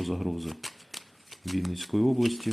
про загрози Вінницької області.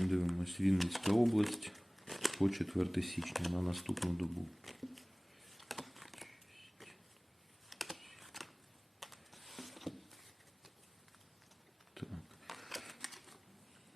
Дивимось, Вінницька область по 4 січня на наступну добу.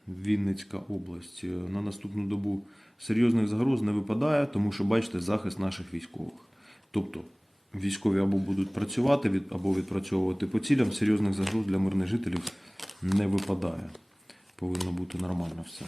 Вінницька область. На наступну добу серйозних загроз не випадає, тому що бачите захист наших військових. Тобто військові або будуть працювати або відпрацьовувати по цілям, серйозних загроз для мирних жителів не випадає. Повинно бути нормально все.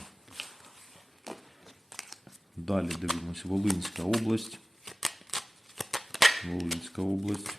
Далі дивимося Волинська область. Волинська область.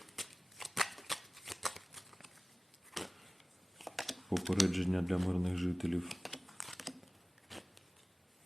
Попередження для мирних жителів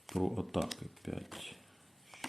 про атаки 5,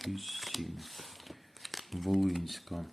6, 7. Волинська.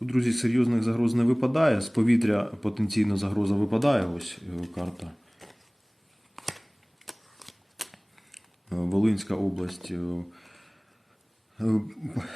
Друзі, серйозних загроз не випадає. З повітря потенційна загроза випадає. Ось е, карта. Е, Волинська область. е,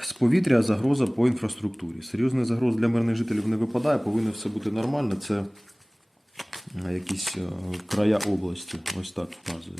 З повітря загроза по інфраструктурі. Серйозних загроз для мирних жителів не випадає, повинно все бути нормально. Це якісь края області. Ось так вказує.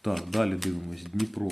Так, далі дивимось. Дніпро.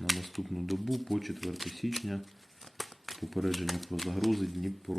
На наступну добу по 4 січня. Попередження про загрози Дніпро.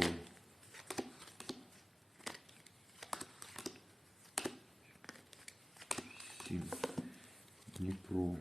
Дніпро.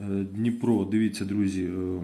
Е, Дніпро, дивіться, друзі, е,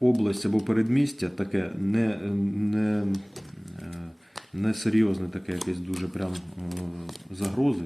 область або передмістя таке не, не, е, не серйозне таке якесь дуже прям загрози.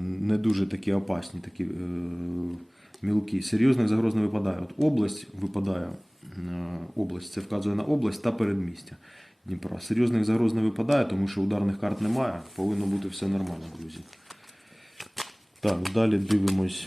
Не дуже такі опасні, такі мілкі. Серйозних загроз не випадає. От область випадає, е, область, це вказує на область та передмістя Дніпра. Серйозних загроз не випадає, тому що ударних карт немає. Повинно бути все нормально, друзі. Так, далі дивимось.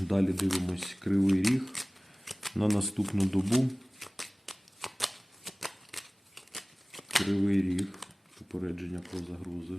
Далі дивимось Кривий Ріг на наступну добу. Кривий Ріг. Попередження про загрози.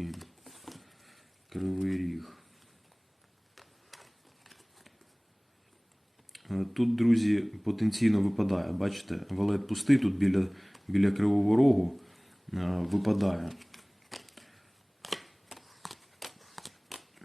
Сім. Кривий Ріг. Е, Тут, друзі, потенційно випадає. Бачите, валет пустий тут біля, біля Кривого Рогу е, випадає.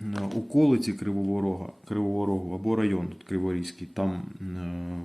Е, Околиці Кривого Рога, Кривого Рогу або район тут Криворізький, там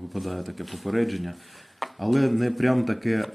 випадає таке попередження. Але не прям таке,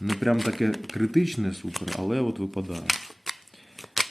не прям таке критичне супер, але от випадає.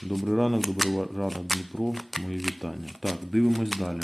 Добрий ранок, добрий ранок, Дніпро. Мої вітання. Так, дивимось далі.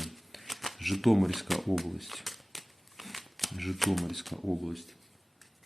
Житомирська область. Житомирська область.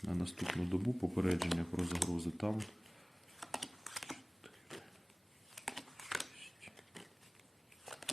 На наступну добу попередження про загрози там.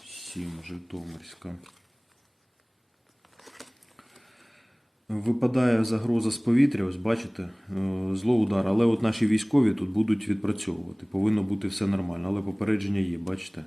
Сім Житомирська. Випадає загроза з повітря, ось бачите, е, зло удар. Але от наші військові тут будуть відпрацьовувати. Повинно бути все нормально. Але попередження є, бачите,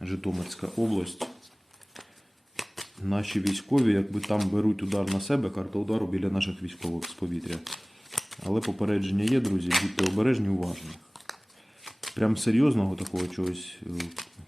Житомирська область. Наші військові, якби там беруть удар на себе, карта удару біля наших військових з повітря. Але попередження є, друзі, будьте обережні, уважні. Прям серйозного такого чогось е,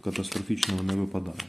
катастрофічного не випадає.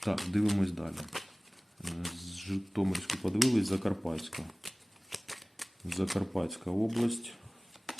Так, дивимось далі. З Житомирську подивились, Закарпатська. Закарпатська область.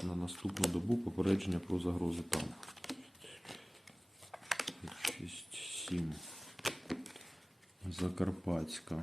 На наступну добу попередження про загрози там. 6, 7. Закарпатська.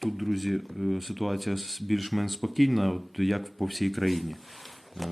Тут, друзі, е, ситуація більш-менш спокійна, як по всій країні. Е,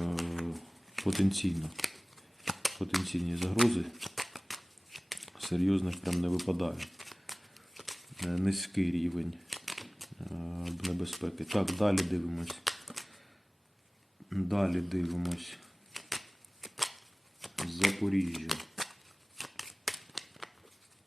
Потенційно. Потенційні загрози. Серйозних прям не випадає. Е, Низький рівень е, небезпеки. Так, далі дивимось. Далі дивимось. Запоріжжя.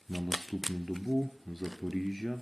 На наступну добу Запоріжжя.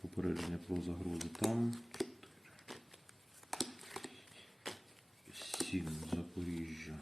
Попередження про загрози там. Сім Запоріжжя.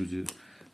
Друзі,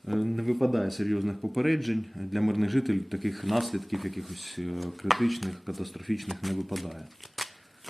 е, не випадає серйозних попереджень для мирних жителів, таких наслідків якихось е, критичних, катастрофічних не випадає.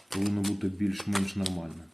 Повинно бути більш-менш нормально.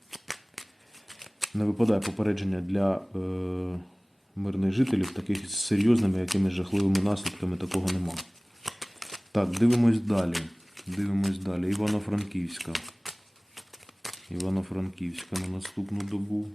Не випадає попередження для е, мирних жителів, таких з серйозними якимись жахливими наслідками такого нема. Так, дивимось далі. Дивимось далі. Івано-Франківська. Івано-Франківська на наступну добу.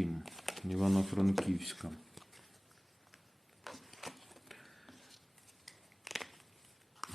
Сім. Івано-Франківська.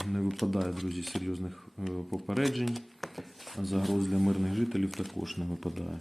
Не випадає, друзі, серйозних е, попереджень. Загроз для мирних жителів також не випадає.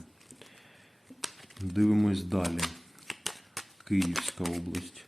Дивимось далі. Київська область.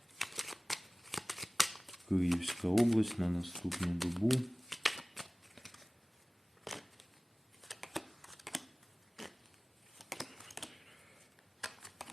Київська область на наступну добу.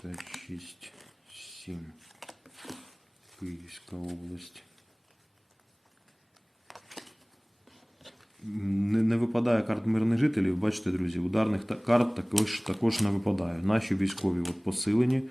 П'ять, шість, сім. Київська область. Не, не випадає карт мирних жителів. Бачите, друзі, ударних карт також, також не випадає. Наші військові от посилені.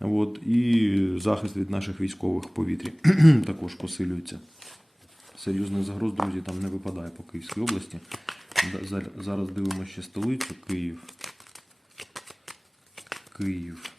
От, і захист від наших військових в повітрі також посилюється. Серйозних загроз, друзі, там не випадає по Київській області. Зараз дивимося ще столицю Київ. Київ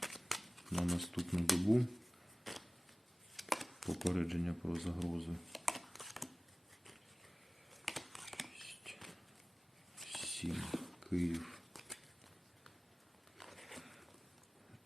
на наступну добу. Попередження про загрози. Шість, Сім. Київ.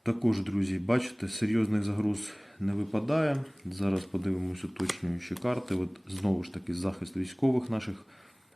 Також, друзі, бачите, серйозних загроз не випадає. Зараз подивимось уточнюючі карти. От знову ж таки, захист військових наших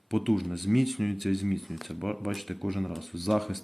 потужно зміцнюється і зміцнюється. Бачите, кожен раз. Захист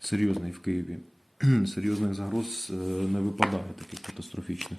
серйозний в Києві. Серйозних загроз е, не випадає таких катастрофічних.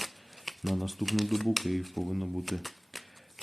На наступну добу Київ повинно бути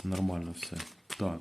нормально все. Так.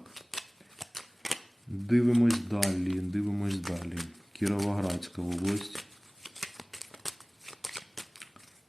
Дивимось далі, дивимось далі. Кіровоградська область.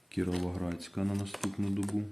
Кіровоградська на наступну добу.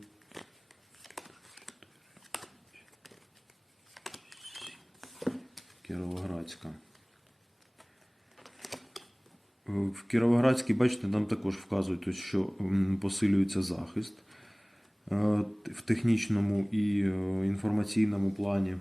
Кіровоградська. В Кіровоградській, бачите, там також вказують, що посилюється захист е, в технічному і е, інформаційному плані.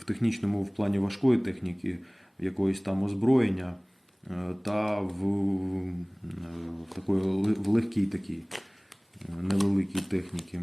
В технічному в плані важкої техніки, якоїсь там озброєння, е, та в, в такої в легкій такій е, невеликій техніки.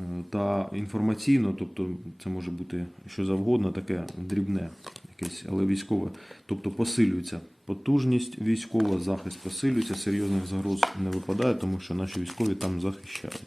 Е, Та інформаційно, тобто це може бути що завгодно, таке дрібне, якесь, але військове. Тобто посилюється потужність військова, захист посилюється, серйозних загроз не випадає, тому що наші військові там захищають.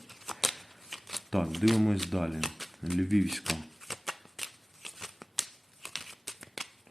Так, дивимось далі. Львівська.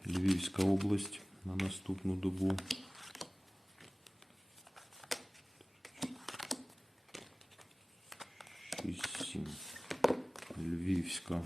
Львівська область на наступну добу. Шість, сім. Львівська.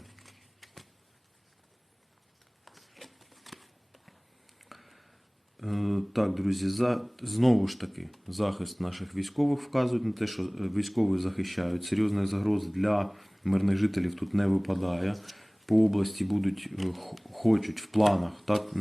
Е, Так, друзі, за знову ж таки захист наших військових вказують на те, що е, військові захищають. Серйозних загроз для мирних жителів тут не випадає. По області будуть е, хочуть в планах так е,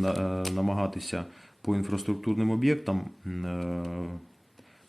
намагатися по інфраструктурним об'єктам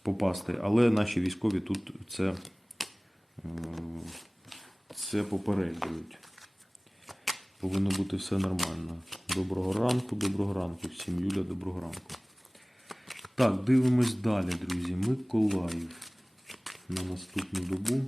попасти, але наші військові тут це, це попереджують. Повинно бути все нормально. Доброго ранку, доброго ранку всім. Юля, доброго ранку. Так, дивимось далі, друзі. Миколаїв. На наступну добу.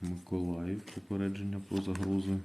Миколаїв. Попередження про загрози.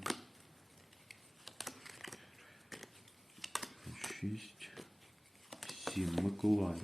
6. 7. Миколаїв.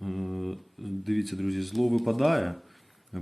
Е, Дивіться, друзі, зло випадає.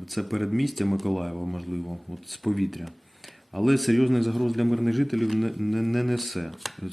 Це передмістя Миколаєва, можливо, от з повітря. Але серйозних загроз для мирних жителів не, не, не несе.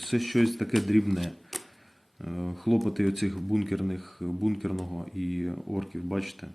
Це щось таке дрібне. Е, Хлопоти оцих бункерних, бункерного і орків, бачите,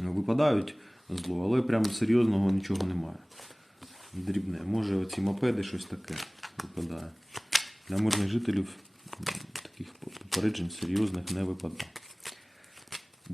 випадають зло, але прям серйозного нічого немає. Дрібне. Може оці мопеди щось таке випадає. Для мирних жителів таких попереджень серйозних не випадає.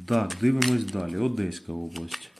Так, дивимось далі. Одеська область.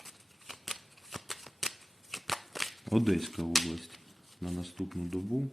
Одеська область на наступну добу.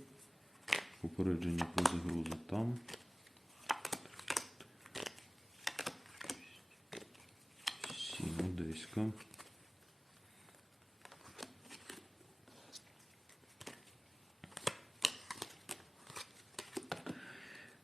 Попередження про загрозу там. Сім Одеська.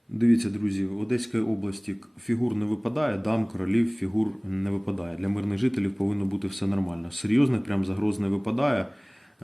Дивіться, друзі, в Одеській області фігур не випадає, дам, королів, фігур не випадає. Для мирних жителів повинно бути все нормально. Серйозних прям загроз не випадає.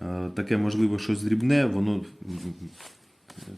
Е, Таке можливо щось дрібне, воно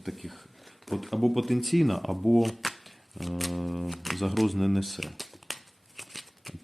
таких або потенційно, або е, загроз не несе.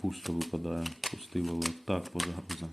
Пусто випадає, пустий. Так, по загрозам.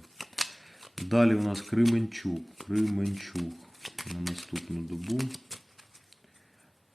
Далі у нас Кременчук. Кременчук на наступну добу.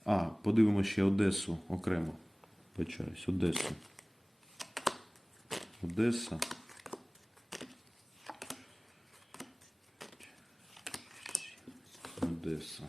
А, подивимося ще Одесу окремо. Почаюсь, Одесу. Одеса. Одеса.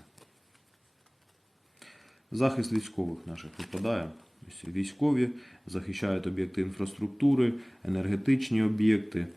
Захист військових наших випадає. Військові захищають об'єкти інфраструктури, енергетичні об'єкти.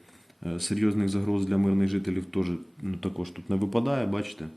Е, Серйозних загроз для мирних жителів теж, ну, також тут не випадає, бачите?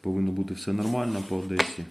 Повинно бути все нормально по Одесі.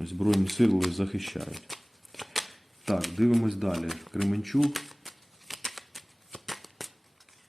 Е, Збройні сили захищають. Так, дивимось далі. Кременчук.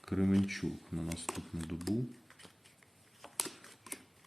Кременчук на наступну добу.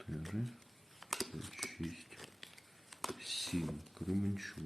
4, 6, 7. Кременчук.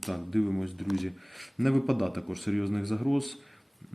Так, дивимось, друзі. Не випада також серйозних загроз.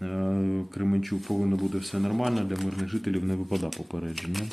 Е, Кременчук повинно бути все нормально. Для мирних жителів не випада попередження.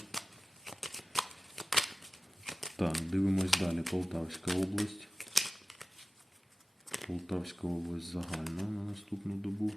Так, дивимось далі. Полтавська область. Полтавська область загальна на наступну добу.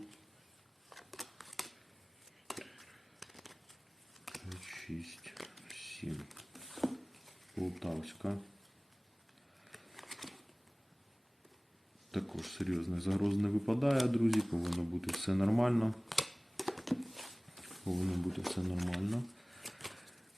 6, 7. Полтавська. Також серйозних загроз не випадає, друзі. Повинно бути все нормально. Повинно бути все нормально.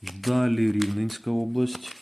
Далі Рівненська область.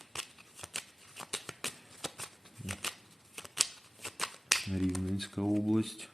Рівненська область.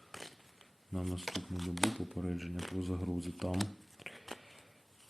На наступну добу попередження про загрози там.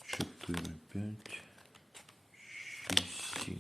4, 5, 6, 7.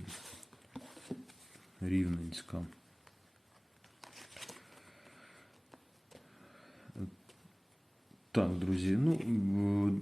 Рівненська. Так, друзі, ну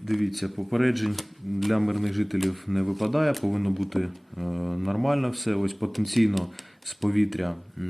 дивіться, попереджень для мирних жителів не випадає, повинно бути е, нормально все. Ось потенційно з повітря, е,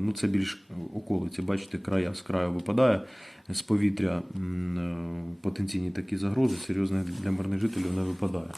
ну це більш околиці, бачите, края з краю випадає. З повітря е, потенційні такі загрози, серйозних для мирних жителів не випадає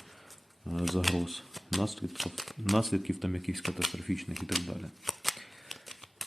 е, загроз, наслідків, наслідків там якихось катастрофічних і так далі.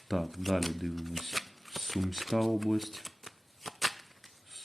Так, далі дивимось. Сумська область.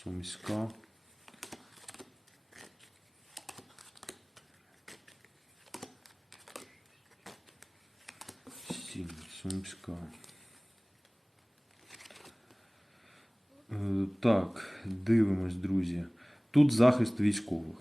Сумська. Сім, Сумська. Е, Так, дивимось, друзі. Тут захист військових.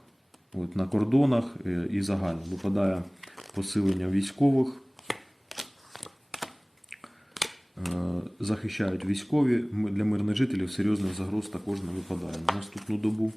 От на кордонах е, і загально випадає посилення військових. Е, захищають військові. Для мирних жителів серйозних загроз також не випадає. На наступну добу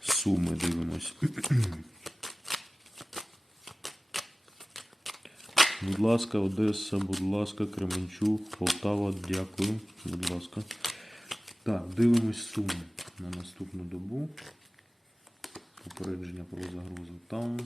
суми дивимось. Будь ласка, Одеса, будь ласка, Кременчук, Полтава, дякую. Будь ласка. Так, дивимось суми на наступну добу. Попередження про загрозу там.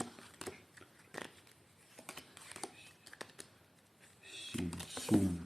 Сім. Суми.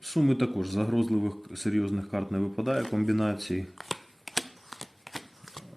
Суми також загрозливих серйозних карт не випадає комбінацій.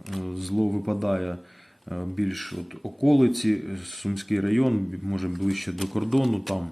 Е, Зло випадає більш от околиці, Сумський район, може ближче до кордону, там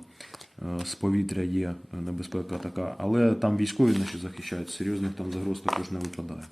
е, з повітря є небезпека така, але там військові наші захищають, серйозних там загроз також не випадає.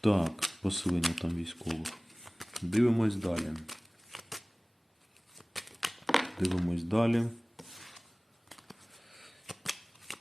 Так, посилення там військових. Дивимось далі. Дивимось далі.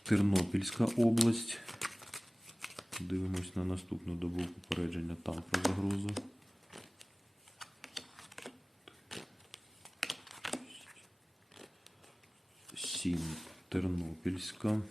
Тернопільська область. Дивимось на наступну добу попередження там про загрозу. 7. Тернопільська.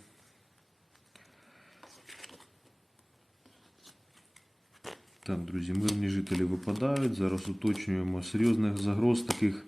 Так, друзі, мирні жителі випадають. Зараз уточнюємо. Серйозних загроз таких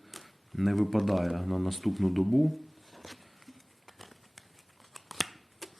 не випадає на наступну добу.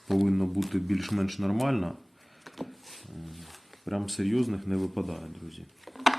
Повинно бути більш-менш нормально. Прям серйозних не випадає, друзі. Е,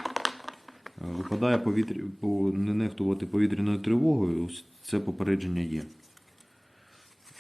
Випадає повітря, по- не нехтувати повітряною тривогою, ось це попередження є.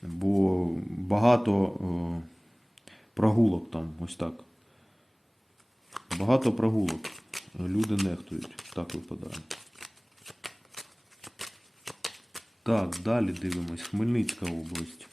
Бо багато е, прогулок там, ось так. Багато прогулок. Люди нехтують. Так випадає. Так, далі дивимось. Хмельницька область.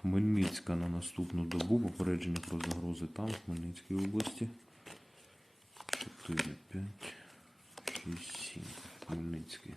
Хмельницька на наступну добу. Попередження про загрози там, в Хмельницькій області. 4, 5, 6, 7. Хмельницький.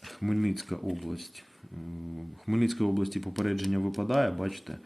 Хмельницька область. Хмельницькій області попередження випадає, бачите.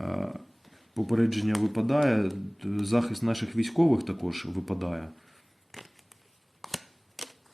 Е, Попередження випадає, захист наших військових також випадає.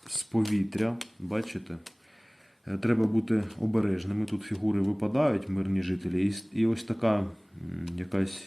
З повітря, бачите. Е, Треба бути обережними. Тут фігури випадають, мирні жителі. І, ось така якась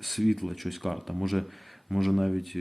світла щось карта. Може, може навіть е,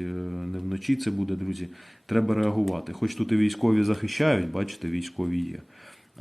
не вночі це буде, друзі. Треба реагувати. Хоч тут і військові захищають, бачите, військові є.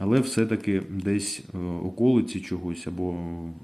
Але все-таки десь е, околиці чогось, або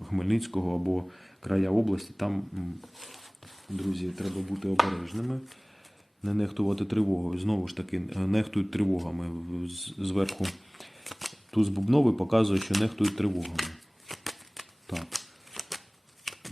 Хмельницького, або края області, там, друзі, треба бути обережними, не нехтувати тривогою. Знову ж таки, е, нехтують тривогами. Зверху туз бубновий показує, що нехтують тривогами. Так.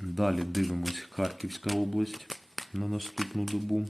Далі дивимось Харківська область на наступну добу.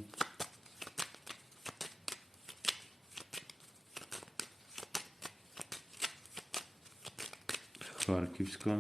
Харківська.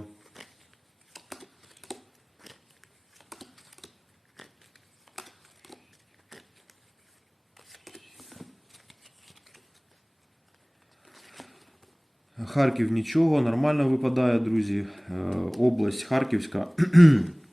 Харків нічого, нормально випадає, друзі. Е, Область Харківська,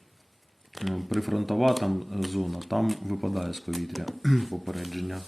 прифронтова там зона, там випадає з повітря попередження.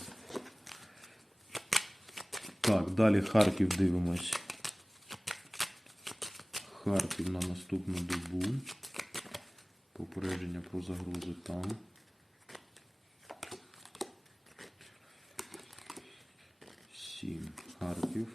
Так, далі Харків дивимось. Харків на наступну добу. Попередження про загрози там. Сім. Харків.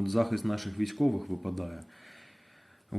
От захист наших військових випадає.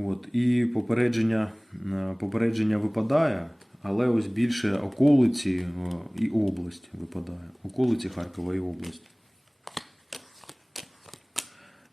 От, і попередження, е, попередження випадає, але ось більше околиці е, і область випадає. Околиці Харкова і область.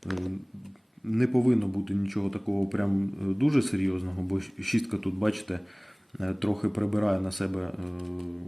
Е, Не повинно бути нічого такого прям дуже серйозного, бо шістка тут, бачите, трохи прибирає на себе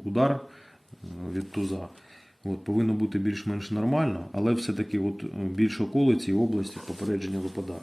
удар від туза. От, повинно бути більш-менш нормально, але все-таки от е, більш околиці і області попередження випадає.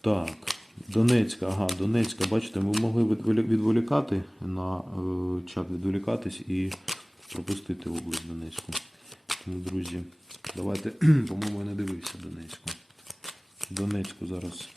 Так, Донецька, ага, Донецька, бачите, ми могли відволікати на е, чат, відволікатись і пропустити область Донецьку. Тому, друзі, давайте, по-моєму, я не дивився Донецьку. Донецьку зараз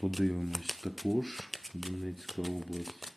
подивимось також. Донецька область.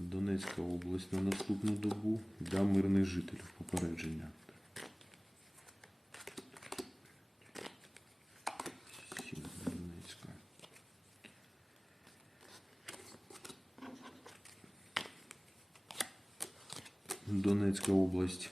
Донецька область на наступну добу для мирних жителів попередження. Донецька. Область.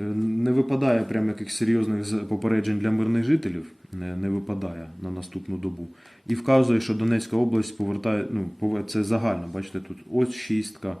Е, Не випадає прям якихось серйозних попереджень для мирних жителів, не, випадає на наступну добу. І вказує, що Донецька область повертає, ну, це загально, бачите, тут ось шістка,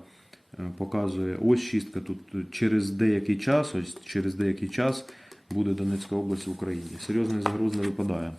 е, показує ось шістка, тут через деякий час, ось через деякий час буде Донецька область в Україні. Серйозних загроз не випадає.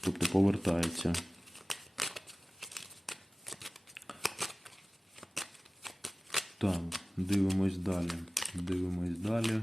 Тобто повертається. Так, дивимось далі. Дивимось далі.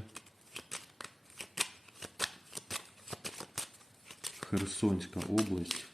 Херсонська область.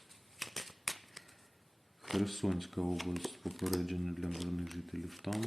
Херсонська область. Попередження для мирних жителів там.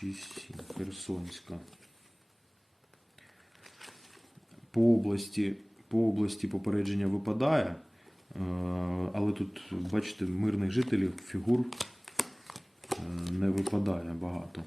6, 7. Херсонська. По області, по області попередження випадає, е, але тут бачите, мирних жителів фігур не випадає багато.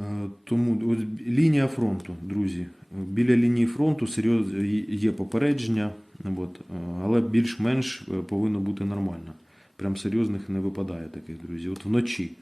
Е, Тому ось лінія фронту, друзі. Біля лінії фронту серйозно є попередження, от, е, але більш-менш е, повинно бути нормально. Прям серйозних не випадає таких, друзі. От вночі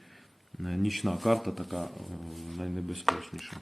нічна карта така найнебезпечніша.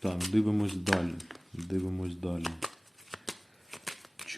Так, дивимось далі. Дивимось далі.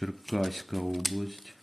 Черкаська область.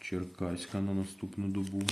Черкаська на наступну добу.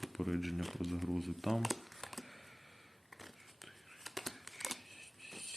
Попередження про загрози там.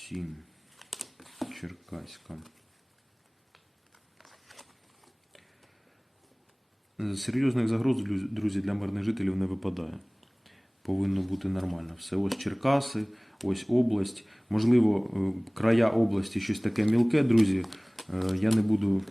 7. Черкаська. Серйозних загроз, друзі, для мирних жителів не випадає. Повинно бути нормально. Все, ось Черкаси, ось область. Можливо, е, края області щось таке мілке, друзі. Е, Я не буду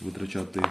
витрачати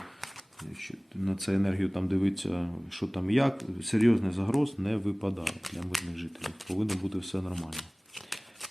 на це енергію, там дивитися, що там як. Серйозних загроз не випадає для мирних жителів. Повинно бути все нормально.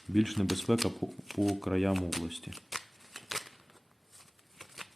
Більш небезпека по, по краям області.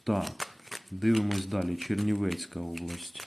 Так, дивимось далі. Чернівецька область.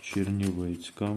Чернівецька.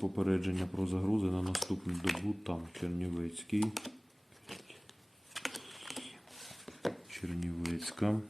Попередження про загрози на наступну добу там Чернівецький. Чернівецька.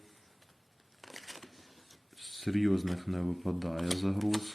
Серйозних не випадає загроз.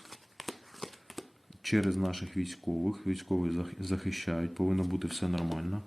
Через наших військових. Військові захищають, повинно бути все нормально.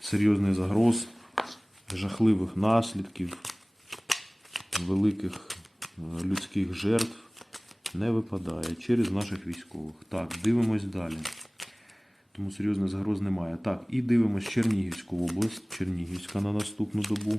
Серйозних загроз, жахливих наслідків, великих е, людських жертв не випадає через наших військових. Так, дивимось далі. Тому серйозних загроз немає. Так, і дивимось Чернігівську область. Чернігівська на наступну добу.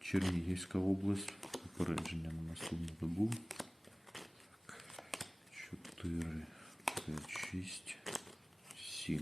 Чернігівська область. Попередження на наступну добу. 4, 5, 6, 7.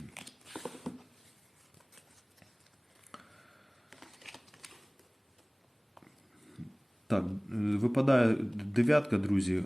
Так, е, випадає дев'ятка, друзі. е,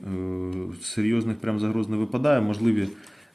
Серйозних прям загроз не випадає. Можливі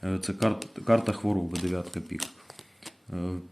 е, це карт, карта хвороби, дев'ятка пік.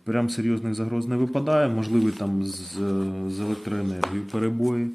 Прям серйозних загроз не випадає. Можливі там з, з електроенергією перебої.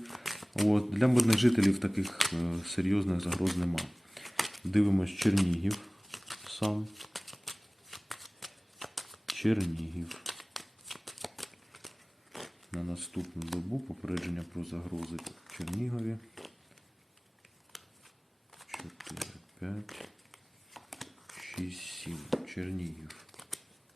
От. Для мирних жителів таких серйозних загроз немає. Дивимось Чернігів сам. Чернігів. На наступну добу попередження про загрози Чернігові. 4, 5, 6, 7. Чернігів.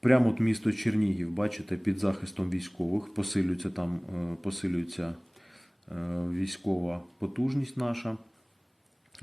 Прямо от місто Чернігів, бачите, під захистом військових. Посилюється там, е, посилюється е, військова потужність наша.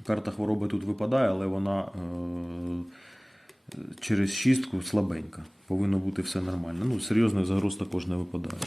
Карта хвороби тут випадає, але вона е, через шістку слабенька. Повинно бути все нормально. Ну, серйозних загроз також не випадає.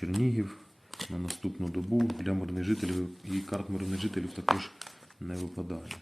Чернігів на наступну добу для мирних жителів і карт мирних жителів також не випадає.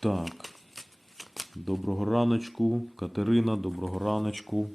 Так. Доброго раночку, Катерина, доброго раночку.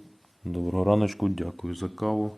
Доброго раночку, дякую за каву.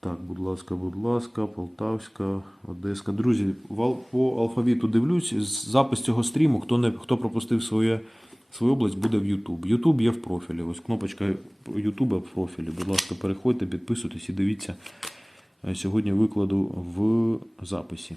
Так, будь ласка, будь ласка, Полтавська, Одеська. Друзі, по алфавіту дивлюсь. Запис цього стріму, хто не хто пропустив своє, свою область, буде в YouTube. YouTube є в профілі. Ось кнопочка YouTube в профілі. Будь ласка, переходьте, підписуйтесь і дивіться. Е, Сьогодні викладу в записі.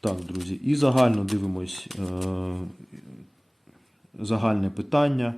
Так, друзі, і загально дивимось е, загальне питання.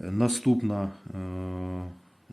Наступна, е,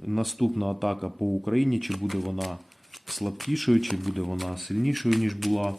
наступна атака по Україні, чи буде вона слабкішою, чи буде вона сильнішою, ніж була.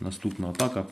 Наступна атака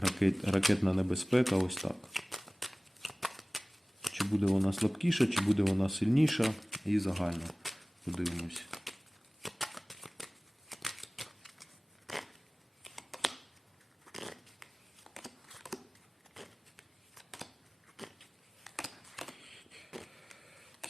ракет, ракетна небезпека, ось так. Чи буде вона слабкіша, чи буде вона сильніша, і загально подивимось.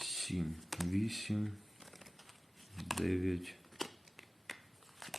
Сім, вісім, дев'ять,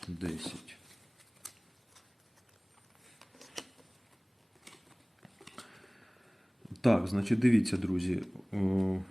десять. Так, значить, дивіться, друзі,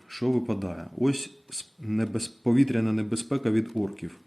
що випадає. Ось небез... повітряна небезпека від орків.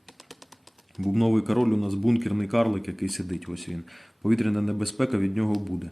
Бубновий король у нас бункерний карлик, який сидить, ось він. Повітряна небезпека від нього буде.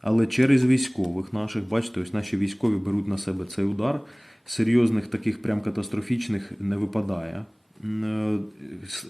Але через військових наших, бачите, ось наші військові беруть на себе цей удар. Серйозних таких прям катастрофічних не випадає. Е,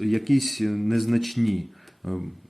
Якісь незначні, е,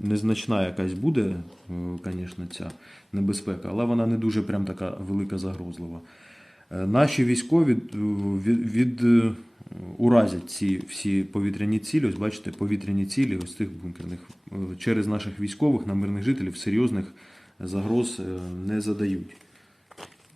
незначна якась буде, звісно, ця небезпека, але вона не дуже прям така велика загрозлива. Е, Наші військові е, від, від е, уразять ці всі повітряні цілі. Ось бачите, повітряні цілі ось цих бункерних е, через наших військових на мирних жителів серйозних загроз е, не задають.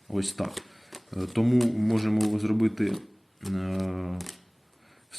Ось так. Е, Тому можемо зробити.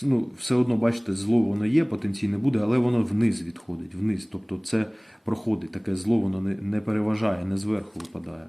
Е, Ну, все одно, бачите, зло воно є, потенційне буде, але воно вниз відходить, вниз. Тобто це проходить, таке зло воно не, не переважає, не зверху випадає.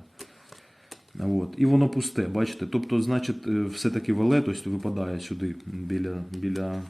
От. І воно пусте, бачите? Тобто, значить, е, все-таки валет ось випадає сюди біля, біля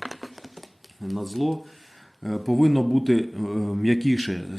на зло. Е, Повинно бути е, м'якіше е,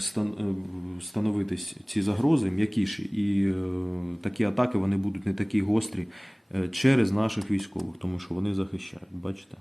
становитись ці загрози, м'якіші, і е, такі атаки вони будуть не такі гострі е, через наших військових, тому що вони захищають. Бачите?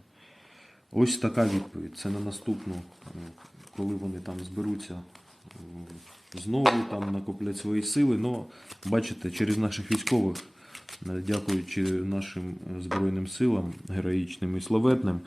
Ось така відповідь. Це на наступну, е, коли вони там зберуться е, знову, там накоплять свої сили. Но бачите, через наших військових, е, дякуючи нашим Збройним силам, героїчним і славетним, е,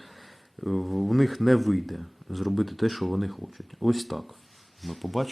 в них не вийде зробити те, що вони хочуть. Ось так. Ми побачили.